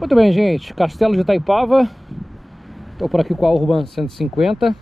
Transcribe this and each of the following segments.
Muito bem, gente. Castelo de Itaipava. Estou por aqui com a Urban 150.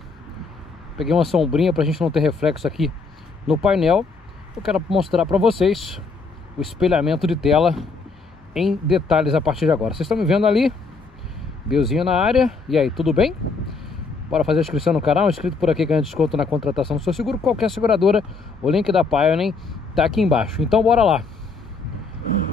Peguei uma sombrinha para a gente não ter reflexo aqui no painel. Eu quero mostrar para vocês o espelhamento de tela em detalhes a partir de agora. Vocês estão me vendo ali? Biozinho na área. E aí, tudo bem? Bora fazer a inscrição no canal. Inscrito por aqui ganha desconto na contratação do seu seguro. Qualquer seguradora, o link da Pioneer tá aqui embaixo. Então bora lá.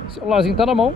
O celularzinho tá na mão.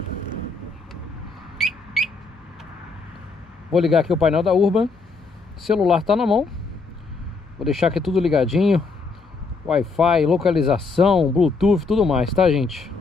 Vou ligar aqui o painel da Urban. celular tá na mão. Vou deixar aqui tudo ligadinho. Wi-Fi, localização, Bluetooth, tudo mais, tá, gente?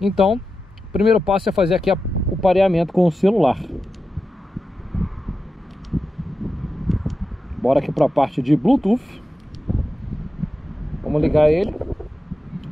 Então, o primeiro passo é fazer aqui a, o pareamento com o celular. Bora aqui para a parte de Bluetooth. Vamos ligar ele.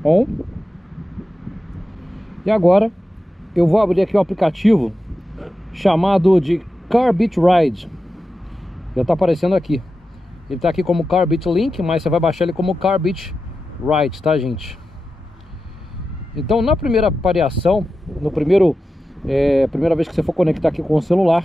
On. E agora eu vou abrir aqui o aplicativo chamado de Carbit Ride. Já está aparecendo aqui. Ele está aqui como Carbit Link, mas você vai baixar ele como Carbit Ride, tá, gente? Então, na primeira pareação, no primeiro é, primeira vez que você for conectar aqui com o celular,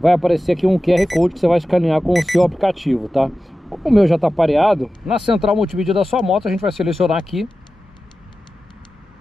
vai aparecer aqui um QR Code que você vai escanear com o seu aplicativo, tá? Como o meu já está pareado, na central multimídia da sua moto, a gente vai selecionar aqui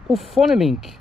o Phone Link.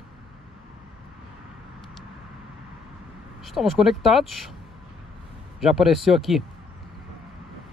Estamos conectados. Já apareceu aqui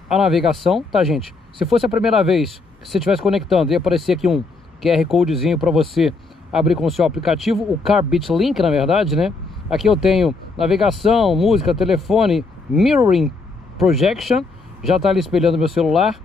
a navegação, tá gente? Se fosse a primeira vez que você estivesse conectando, ia aparecer aqui um QR Codezinho para você abrir com o seu aplicativo, o Carbit Link, na verdade, né? Aqui eu tenho navegação, música, telefone, mirroring projection, já está ali espelhando meu celular.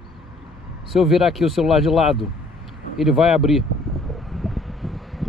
Se eu virar aqui o celular de lado, ele vai abrir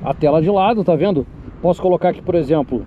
a tela de lado, tá vendo? Posso colocar aqui, por exemplo,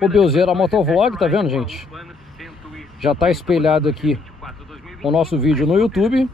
o Biozeira Motovlog, tá vendo, gente? Já está espelhado aqui o nosso vídeo no YouTube.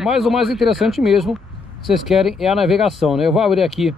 Mas o mais interessante mesmo, vocês querem, é a navegação, né? Eu vou abrir aqui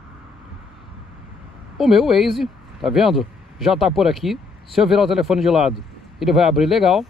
o meu Waze, tá vendo? Já está por aqui. Se eu virar o telefone de lado, ele vai abrir legal.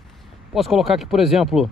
Posso colocar aqui, por exemplo,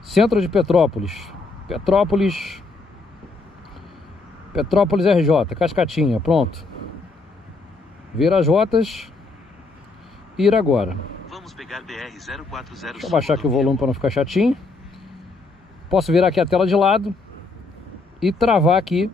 centro de Petrópolis. Petrópolis... Petrópolis RJ, Cascatinha, pronto. Vira as rotas ir agora. Pegar BR 040 Deixa eu baixar aqui o volume para não ficar chatinho. Posso virar aqui a tela de lado e travar aqui.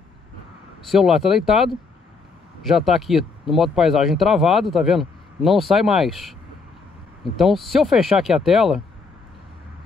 O celular está deitado. Já está aqui no modo paisagem travado, tá vendo? Não sai mais. Então, se eu fechar aqui a tela,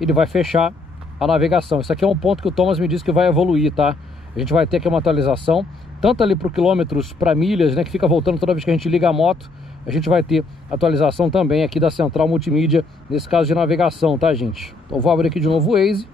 ele vai fechar a navegação. Isso aqui é um ponto que o Thomas me disse que vai evoluir, tá? A gente vai ter aqui uma atualização, tanto ali para quilômetros, para milhas, né? Que fica voltando toda vez que a gente liga a moto a gente vai ter atualização também aqui da central multimídia, nesse caso de navegação, tá gente? Então vou abrir aqui de novo o Waze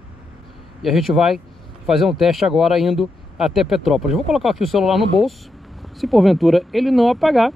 e a gente vai fazer um teste agora indo até Petrópolis. Vou colocar aqui o celular no bolso, se porventura ele não apagar,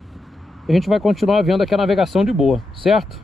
a gente vai continuar vendo aqui a navegação de boa, certo?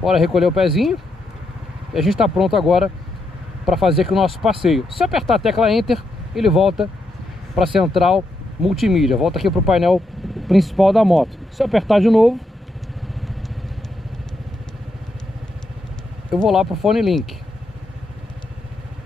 Bora recolher o pezinho e a gente está pronto agora para fazer aqui o nosso passeio. Se apertar a tecla Enter, ele volta para a central multimídia, volta aqui para o painel principal da moto. Se eu apertar de novo, eu vou lá para o Phone Link.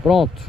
Pronto.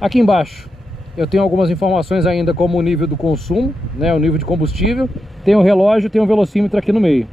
Aqui embaixo eu tenho algumas informações ainda como o nível do consumo, né, o nível de combustível. Tem o relógio, tem o velocímetro aqui no meio.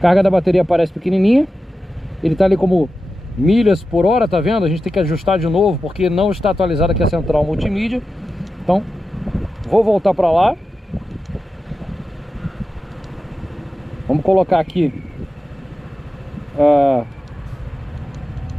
Carga da bateria aparece pequenininha. Ele está ali como milhas por hora, tá vendo? A gente tem que ajustar de novo porque não está atualizada aqui a central multimídia. Então, vou voltar para lá. Vamos colocar aqui uh,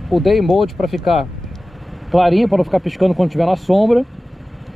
o Day Mode para ficar clarinho, para não ficar piscando quando estiver na sombra.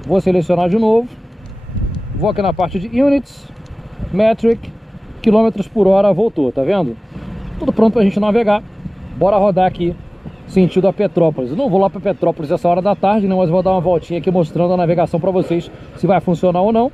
Vou selecionar de novo. Vou aqui na parte de Units, Metric, quilômetros por hora, voltou, tá vendo? Tudo pronto para a gente navegar. Bora rodar aqui sentido a Petrópolis. Não vou lá para Petrópolis essa hora da tarde, não, mas vou dar uma voltinha aqui mostrando a navegação para vocês, se vai funcionar ou não.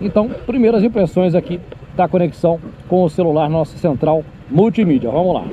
Então, primeiras impressões aqui da conexão com o celular nossa central multimídia. Vamos lá.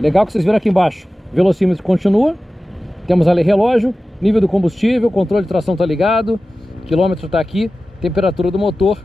Legal que vocês viram aqui embaixo. Velocímetro continua. Temos ali relógio, nível do combustível, controle de tração está ligado, quilômetro está aqui, temperatura do motor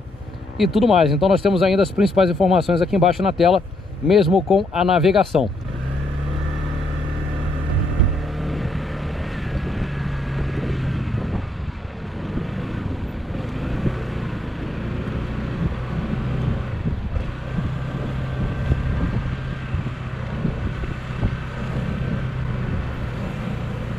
e tudo mais. Então nós temos ainda as principais informações aqui embaixo na tela mesmo com a navegação.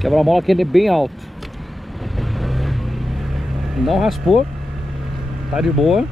Quebra-mola que ele é bem alto. Não raspou. Tá de boa.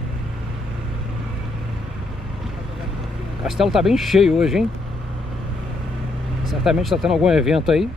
O castelo tá bem cheio hoje, hein? Certamente está tendo algum evento aí.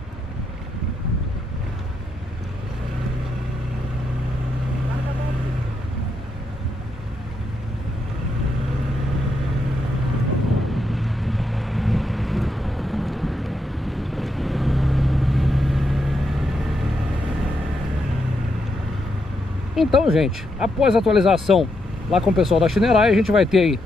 Então, gente, após a atualização lá com o pessoal da Chinerai, a gente vai ter aí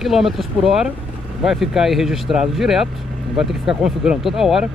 quilômetros por hora, vai ficar aí registrado direto, não vai ter que ficar configurando toda hora.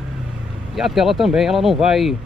E a tela também, ela não vai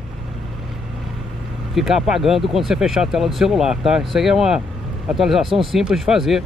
ficar apagando quando você fechar a tela do celular, tá? Isso aí é uma atualização simples de fazer,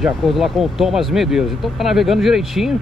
de acordo lá com o Thomas Medeiros. Então tá navegando direitinho.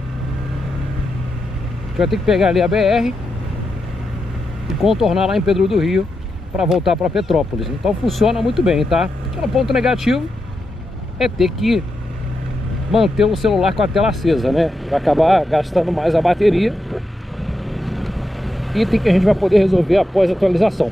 A gente vai ter que pegar ali a BR e contornar lá em Pedro do Rio para voltar para Petrópolis. Então funciona muito bem, tá? O ponto negativo é ter que manter o celular com a tela acesa, né? Vai acabar gastando mais a bateria. Item que a gente vai poder resolver após a atualização.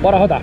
Bora rodar.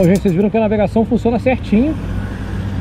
Bom, gente, vocês viram que a navegação funciona certinho.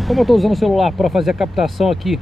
Como eu estou usando o celular para fazer a captação aqui,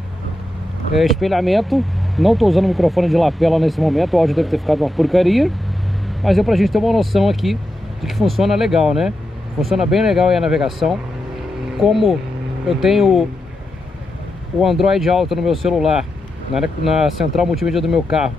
é, espelhamento, não estou usando o microfone de lapela nesse momento, o áudio deve ter ficado uma porcaria. Mas é para a gente ter uma noção aqui de que funciona legal, né? Funciona bem legal a navegação. Como eu tenho o Android Auto no meu celular, na, na central multimídia do meu carro,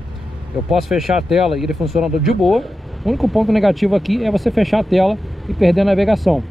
eu posso fechar a tela e ele funciona de boa. O único ponto negativo aqui é você fechar a tela e perder a navegação.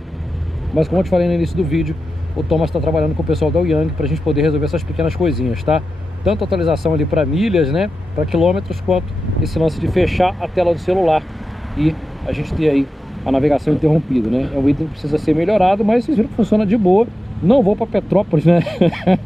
Mas como eu te falei no início do vídeo, o Thomas está trabalhando com o pessoal da Yang para a gente poder resolver essas pequenas coisinhas, tá? Tanto atualização ali para milhas, né? Para quilômetros, quanto esse lance de fechar a tela do celular e a gente ter aí a navegação interrompida, né? É um item que precisa ser melhorado, mas vocês viram que funciona de boa. Não vou para Petrópolis, né?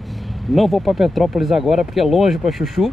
Não vou para Petrópolis agora porque é longe para Chuchu,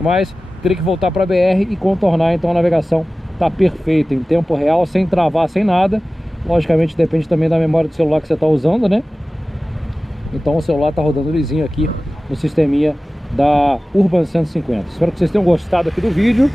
mas teria que voltar para BR e contornar, então a navegação tá perfeita em tempo real, sem travar, sem nada. Logicamente depende também da memória do celular que você está usando, né? Então o celular está rodando lisinho aqui no sisteminha da Urban 150. Espero que vocês tenham gostado aqui do vídeo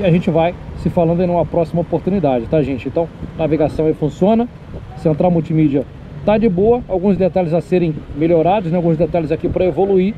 e a gente vai se falando em uma próxima oportunidade, tá gente? Então, navegação aí funciona, central multimídia tá de boa, alguns detalhes a serem melhorados, né? alguns detalhes aqui para evoluir,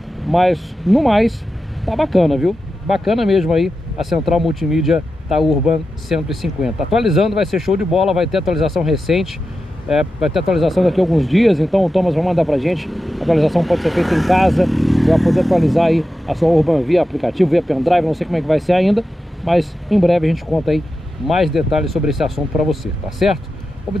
mas no mais, tá bacana, viu? Bacana mesmo aí a central multimídia da Urban 150. Atualizando vai ser show de bola, vai ter atualização recente, é, vai ter atualização daqui a alguns dias, então o Thomas vai mandar pra gente. A atualização pode ser feita em casa, vai poder atualizar aí a sua Urban via aplicativo, via pendrive, não sei como é que vai ser ainda, mas em breve a gente conta aí mais detalhes sobre esse assunto para você, tá certo? Vou me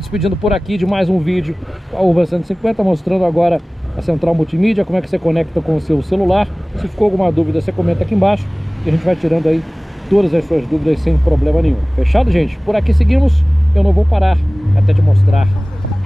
despedindo por aqui de mais um vídeo com a Urban 150, mostrando agora a central multimídia, como é que você conecta com o seu celular. Se ficou alguma dúvida, você comenta aqui embaixo e a gente vai tirando aí todas as suas dúvidas sem problema nenhum. Fechado, gente? Por aqui seguimos, eu não vou parar até te mostrar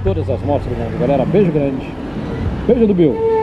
todas as motos do mundo. Galera, beijo grande, beijo do Bill.